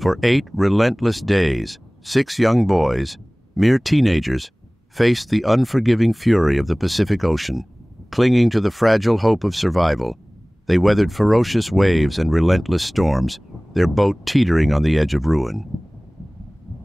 For eight relentless days, six young boys, mere teenagers, faced the unforgiving fury of the Pacific Ocean. Clinging to the fragile hope of survival, they weathered ferocious waves and relentless storms, their boat teetering on the edge of ruin.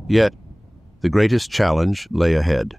Yet, the greatest challenge lay ahead.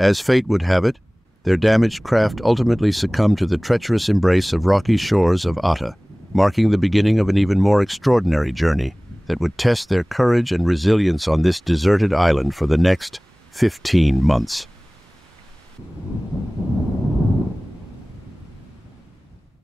As fate would have it, their damaged craft ultimately succumbed to the treacherous embrace of rocky shores of Ata, marking the beginning of an even more extraordinary journey that would test their courage and resilience on this deserted island for the next 15 months.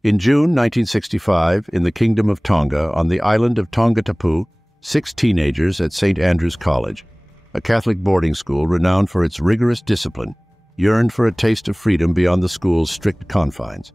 In June 1965, in the Kingdom of Tonga, on the island of Tongatapu, six teenagers at St. Andrew's College, a Catholic boarding school renowned for its rigorous discipline, yearned for a taste of freedom beyond the school's strict confines.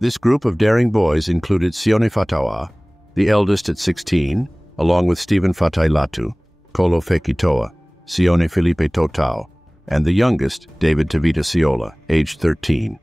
This group of daring boys included Sione Fatawa, the eldest at 16, along with Stephen Fatailatu, Kolo Fekitoa, Sione Felipe Totau, and the youngest, David Tavita Siola, aged 13.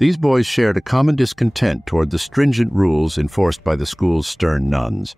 These boys shared a common discontent toward the stringent rules enforced by the school's stern nuns.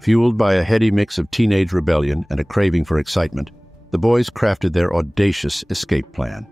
Fueled by a heady mix of teenage rebellion and a craving for excitement, the boys crafted their audacious escape plan.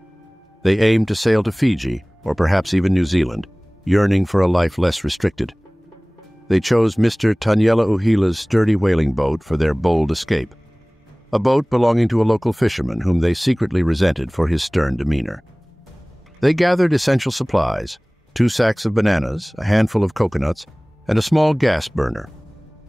They aimed to sail to Fiji, or perhaps even New Zealand, yearning for a life less restricted. They chose Mr. Taniela Uhila's sturdy whaling boat for their bold escape, a boat belonging to a local fisherman whom they secretly resented for his stern demeanor. They gathered essential supplies, two sacks of bananas, a handful of coconuts, and a small gas burner,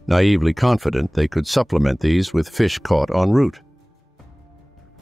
naively confident they could supplement these with fish caught en route.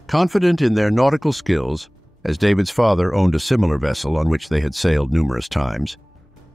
Confident in their nautical skills, as David's father owned a similar vessel on which they had sailed numerous times,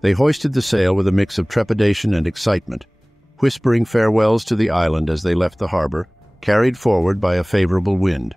they hoisted the sail with a mix of trepidation and excitement, whispering farewells to the island as they left the harbor, carried forward by a favorable wind.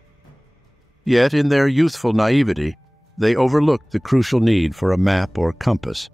Yet, in their youthful naivety, they overlooked the crucial need for a map or compass,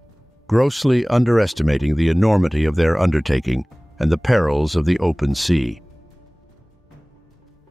grossly underestimating the enormity of their undertaking and the perils of the open sea.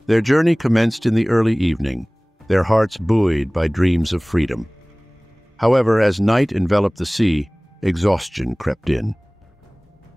Their journey commenced in the early evening, their hearts buoyed by dreams of freedom. However, as night enveloped the sea, exhaustion crept in.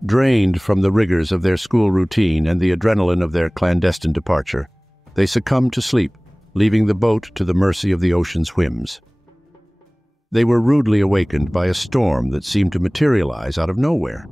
Drained from the rigors of their school routine and the adrenaline of their clandestine departure, they succumbed to sleep, leaving the boat to the mercy of the ocean's whims. They were rudely awakened by a storm that seemed to materialize out of nowhere.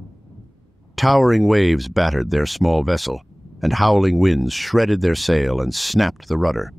Towering waves battered their small vessel, and howling winds shredded their sail and snapped the rudder.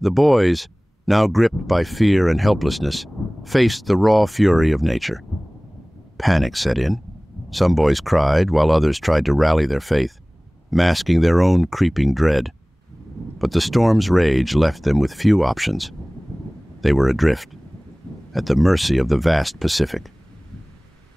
The boys, now gripped by fear and helplessness, faced the raw fury of nature. Panic set in. Some boys cried, while others tried to rally their faith, masking their own creeping dread. But the storm's rage left them with few options. They were adrift, at the mercy of the vast Pacific.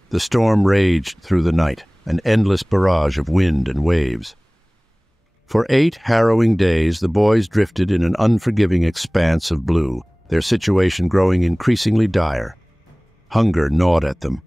The storm raged through the night, an endless barrage of wind and waves. For eight harrowing days, the boys drifted in an unforgiving expanse of blue, their situation growing increasingly dire. Hunger gnawed at them,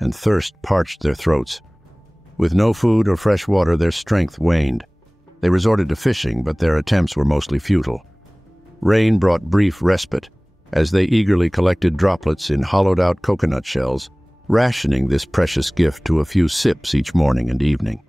and thirst parched their throats. With no food or fresh water, their strength waned. They resorted to fishing, but their attempts were mostly futile. Rain brought brief respite, as they eagerly collected droplets in hollowed-out coconut shells, rationing this precious gift to a few sips each morning and evening.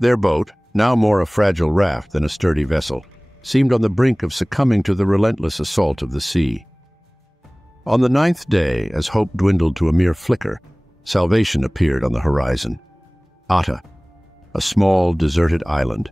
Their boat, now more a fragile raft than a sturdy vessel, seemed on the brink of succumbing to the relentless assault of the sea. On the ninth day, as hope dwindled to a mere flicker, salvation appeared on the horizon. Ata, a small, deserted island,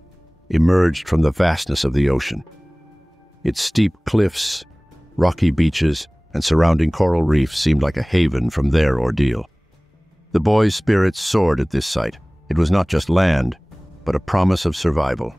emerged from the vastness of the ocean. Its steep cliffs, rocky beaches, and surrounding coral reefs seemed like a haven from their ordeal. The boys' spirits soared at this sight. It was not just land, but a promise of survival.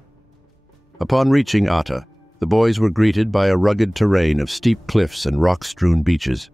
Upon reaching Ata, the boys were greeted by a rugged terrain of steep cliffs and rock-strewn beaches.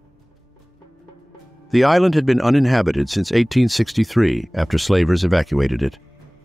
The island had been uninhabited since 1863 after slavers evacuated it.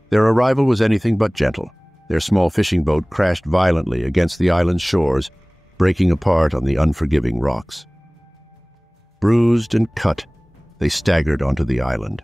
Their arrival was anything but gentle. Their small fishing boat crashed violently against the island's shores, breaking apart on the unforgiving rocks. Bruised and cut, they staggered onto the island.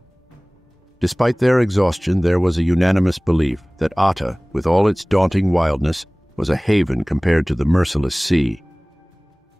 Despite their exhaustion, there was a unanimous belief that Ata, with all its daunting wildness, was a haven compared to the merciless sea.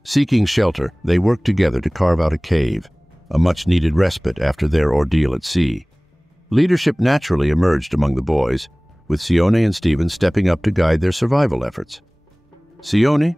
Seeking shelter, they worked together to carve out a cave, a much-needed respite after their ordeal at sea. Leadership naturally emerged among the boys, with Sione and Stephen stepping up to guide their survival efforts. Sione,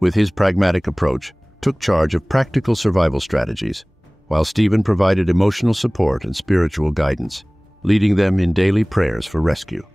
with his pragmatic approach, took charge of practical survival strategies, while Stephen provided emotional support and spiritual guidance, leading them in daily prayers for rescue.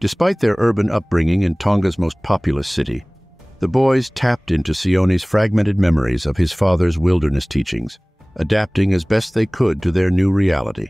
Despite their urban upbringing in Tonga's most populous city, the boys tapped into Sione's fragmented memories of his father's wilderness teachings, adapting as best they could to their new reality.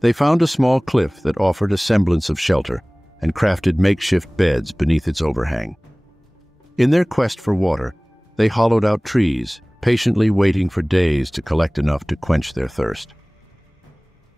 They found a small cliff that offered a semblance of shelter and crafted makeshift beds beneath its overhang. In their quest for water, they hollowed out trees, patiently waiting for days to collect enough to quench their thirst.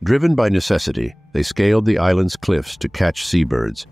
Driven by necessity, they scaled the island's cliffs to catch seabirds,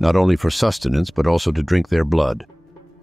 not only for sustenance but also to drink their blood,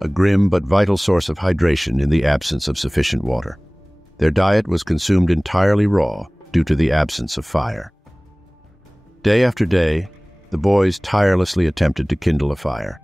a grim but vital source of hydration in the absence of sufficient water. Their diet was consumed entirely raw due to the absence of fire. Day after day, the boys tirelessly attempted to kindle a fire,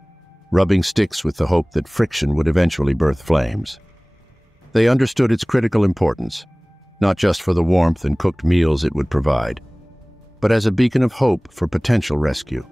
rubbing sticks with the hope that friction would eventually birth flames. They understood its critical importance, not just for the warmth and cooked meals it would provide, but as a beacon of hope for potential rescue.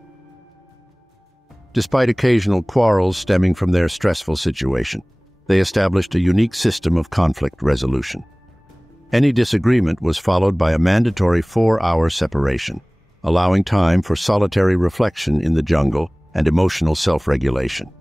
Despite occasional quarrels stemming from their stressful situation, they established a unique system of conflict resolution. Any disagreement was followed by a mandatory four-hour separation, allowing time for solitary reflection in the jungle and emotional self-regulation,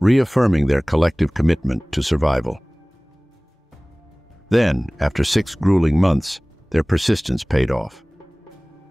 reaffirming their collective commitment to survival. Then, after six grueling months, their persistence paid off.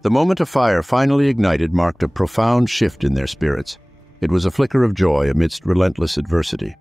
The moment a fire finally ignited marked a profound shift in their spirits. It was a flicker of joy amidst relentless adversity.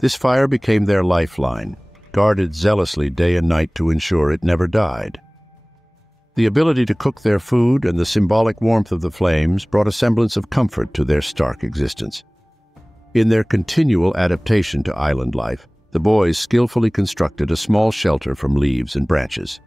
This fire became their lifeline, guarded zealously day and night to ensure it never died. The ability to cook their food and the symbolic warmth of the flames brought a semblance of comfort to their stark existence. In their continual adaptation to island life, the boys skillfully constructed a small shelter from leaves and branches.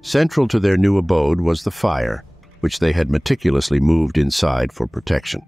Central to their new abode was the fire, which they had meticulously moved inside for protection.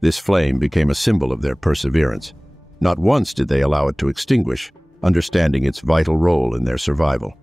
This flame became a symbol of their perseverance. Not once did they allow it to extinguish, understanding its vital role in their survival.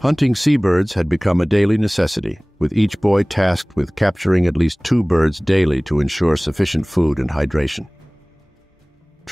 Hunting seabirds had become a daily necessity, with each boy tasked with capturing at least two birds daily to ensure sufficient food and hydration.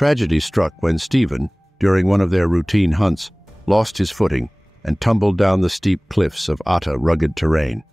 Tragedy struck when Stephen, during one of their routine hunts, lost his footing and tumbled down the steep cliffs of Ata rugged terrain.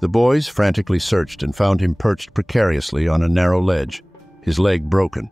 The boys frantically searched and found him perched precariously on a narrow ledge, his leg broken.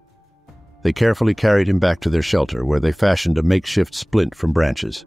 They carefully carried him back to their shelter, where they fashioned a makeshift splint from branches.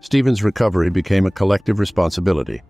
Stephen's recovery became a collective responsibility.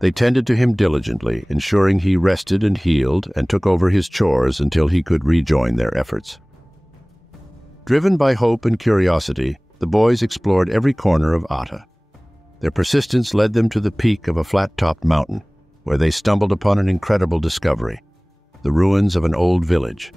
They tended to him diligently, ensuring he rested and healed, and took over his chores until he could rejoin their efforts. Driven by hope and curiosity, the boys explored every corner of Ata. Their persistence led them to the peak of a flat-topped mountain, where they stumbled upon an incredible discovery, the ruins of an old village,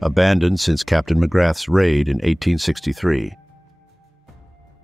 abandoned since Captain McGrath's raid in 1863.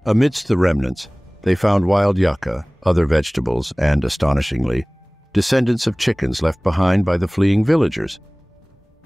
Amidst the remnants, they found wild yucca, other vegetables, and, astonishingly, descendants of chickens left behind by the fleeing villagers.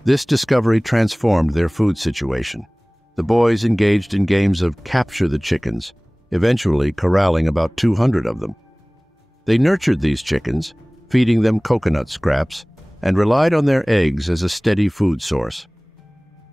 This discovery transformed their food situation, the boys engaged in games of capture the chickens, eventually corralling about 200 of them. They nurtured these chickens, feeding them coconut scraps, and relied on their eggs as a steady food source.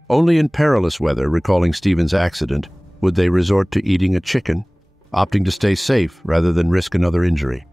Only in perilous weather, recalling Stephen's accident, would they resort to eating a chicken, opting to stay safe rather than risk another injury.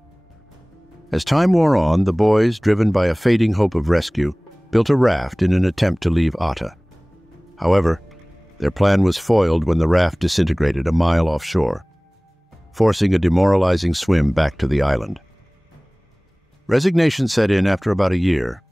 As time wore on, the boys, driven by a fading hope of rescue, built a raft in an attempt to leave Ata. However, their plan was foiled when the raft disintegrated a mile offshore, forcing a demoralizing swim back to the island. Resignation set in after about a year.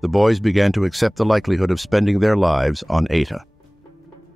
The boys began to accept the likelihood of spending their lives on Ata.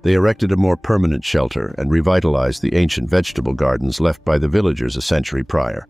They erected a more permanent shelter and revitalized the ancient vegetable gardens left by the villagers a century prior.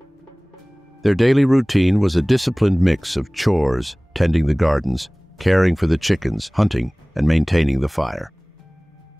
Their daily routine was a disciplined mix of chores, tending the gardens, caring for the chickens, hunting, and maintaining the fire.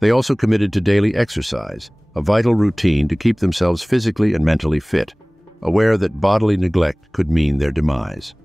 They also committed to daily exercise, a vital routine to keep themselves physically and mentally fit, aware that bodily neglect could mean their demise.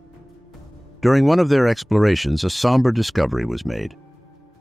During one of their explorations, a somber discovery was made.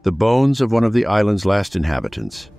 The bones of one of the island's last inhabitants.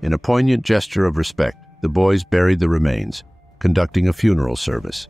In a poignant gesture of respect, the boys buried the remains, conducting a funeral service.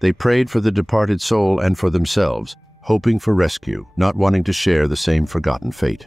They prayed for the departed soul and for themselves, hoping for rescue, not wanting to share the same forgotten fate.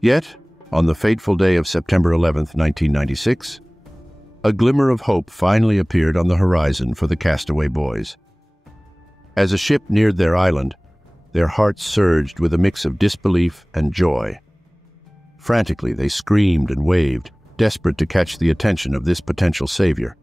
Yet, on the fateful day of September 11, 1996, a glimmer of hope finally appeared on the horizon for the castaway boys. As a ship neared their island, their hearts surged with a mix of disbelief and joy. Frantically, they screamed and waved, desperate to catch the attention of this potential savior.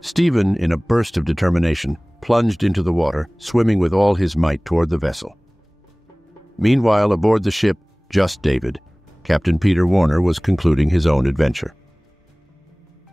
Stephen, in a burst of determination, plunged into the water, swimming with all his might toward the vessel. Meanwhile, aboard the ship, just David, Captain Peter Warner was concluding his own adventure.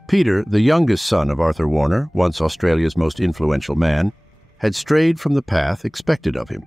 Peter, the youngest son of Arthur Warner, once Australia's most influential man, had strayed from the path expected of him.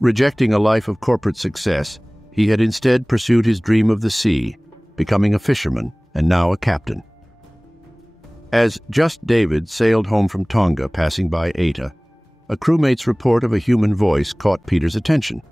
Rejecting a life of corporate success, he had instead pursued his dream of the sea, becoming a fisherman and now a captain. As Just David sailed home from Tonga passing by Ata, a crewmate's report of a human voice caught Peter's attention.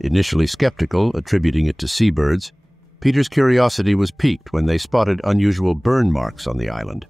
Initially skeptical, attributing it to seabirds, Peter's curiosity was piqued when they spotted unusual burn marks on the island.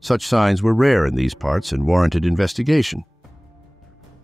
Such signs were rare in these parts and warranted investigation.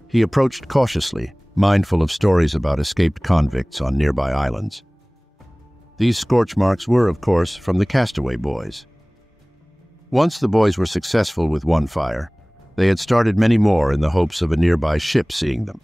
He approached cautiously, mindful of stories about escaped convicts on nearby islands. These scorch marks were, of course, from the castaway boys. Once the boys were successful with one fire, they had started many more in the hopes of a nearby ship seeing them.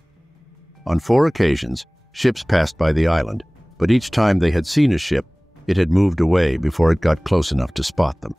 On four occasions, ships passed by the island, but each time they had seen a ship, it had moved away before it got close enough to spot them.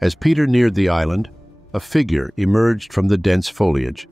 As Peter neared the island, a figure emerged from the dense foliage.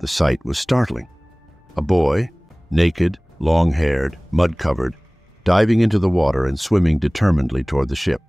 The sight was startling. A boy, naked, long-haired, mud-covered, diving into the water and swimming determinedly toward the ship.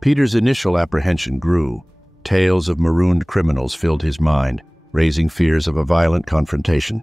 Peter's initial apprehension grew. Tales of marooned criminals filled his mind, raising fears of a violent confrontation.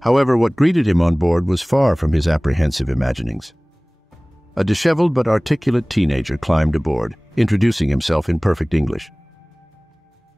However, what greeted him on board was far from his apprehensive imaginings. A disheveled but articulate teenager climbed aboard, introducing himself in perfect English.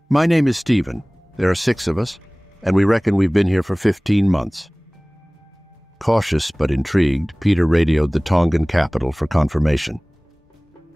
My name is Stephen. There are six of us, and we reckon we've been here for 15 months. Cautious but intrigued, Peter radioed the Tongan capital for confirmation.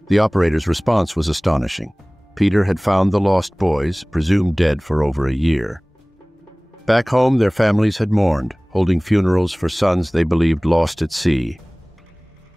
The operator's response was astonishing. Peter had found the lost boys, presumed dead for over a year. Back home, their families had mourned, holding funerals for sons they believed lost at sea.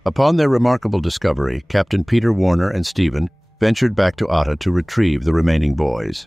Upon their remarkable discovery, Captain Peter Warner and Stephen ventured back to Ata to retrieve the remaining boys.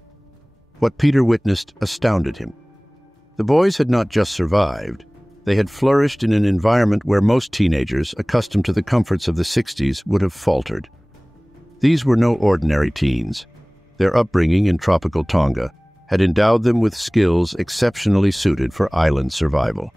What Peter witnessed astounded him. The boys had not just survived, they had flourished in an environment where most teenagers, accustomed to the comforts of the 60s, would have faltered. These were no ordinary teens. Their upbringing in tropical Tonga had endowed them with skills exceptionally suited for island survival.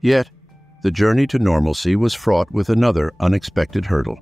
Yet, the journey to normalcy was fraught with another unexpected hurdle.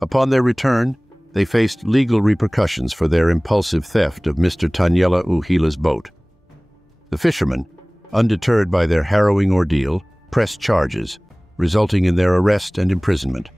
Upon their return, they faced legal repercussions for their impulsive theft of Mr. Taniela Uhila's boat. The fishermen, undeterred by their harrowing ordeal, pressed charges, resulting in their arrest and imprisonment.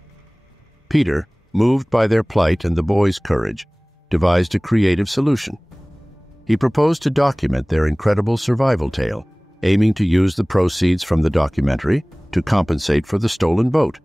Peter, moved by their plight and the boys' courage, devised a creative solution. He proposed to document their incredible survival tale, aiming to use the proceeds from the documentary to compensate for the stolen boat,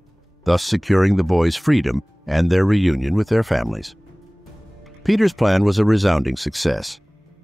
thus securing the boys' freedom and their reunion with their families. Peter's plan was a resounding success.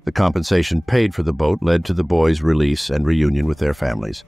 The compensation paid for the boat led to the boys' release and reunion with their families.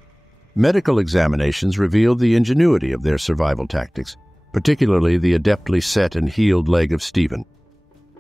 Medical examinations revealed the ingenuity of their survival tactics, particularly the adeptly set and healed leg of Stephen,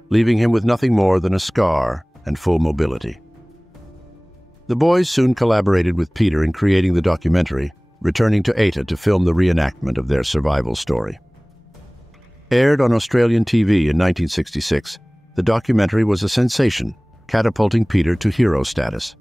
leaving him with nothing more than a scar and full mobility. The boys soon collaborated with Peter in creating the documentary, returning to Ata to film the reenactment of their survival story. Aired on Australian TV in 1966, the documentary was a sensation, catapulting Peter to hero status.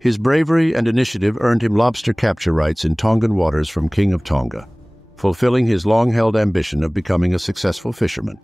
His bravery and initiative earned him lobster capture rights in Tongan waters from King of Tonga, fulfilling his long-held ambition of becoming a successful fisherman.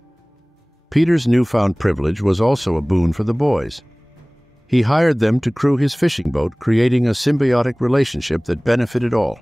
Peter's newfound privilege was also a boon for the boys. He hired them to crew his fishing boat, creating a symbiotic relationship that benefited all.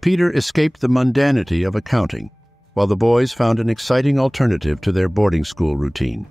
Peter escaped the mundanity of accounting, while the boys found an exciting alternative to their boarding school routine.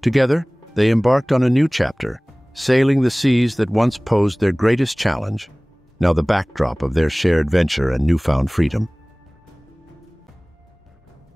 Together, they embarked on a new chapter, sailing the seas that once posed their greatest challenge, now the backdrop of their shared venture and newfound freedom.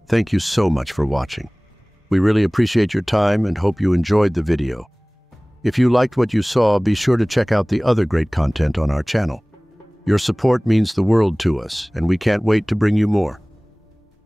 Thank you so much for watching. We really appreciate your time and hope you enjoyed the video. If you liked what you saw, be sure to check out the other great content on our channel. Your support means the world to us, and we can't wait to bring you more.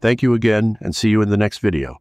Thank you again, and see you in the next video.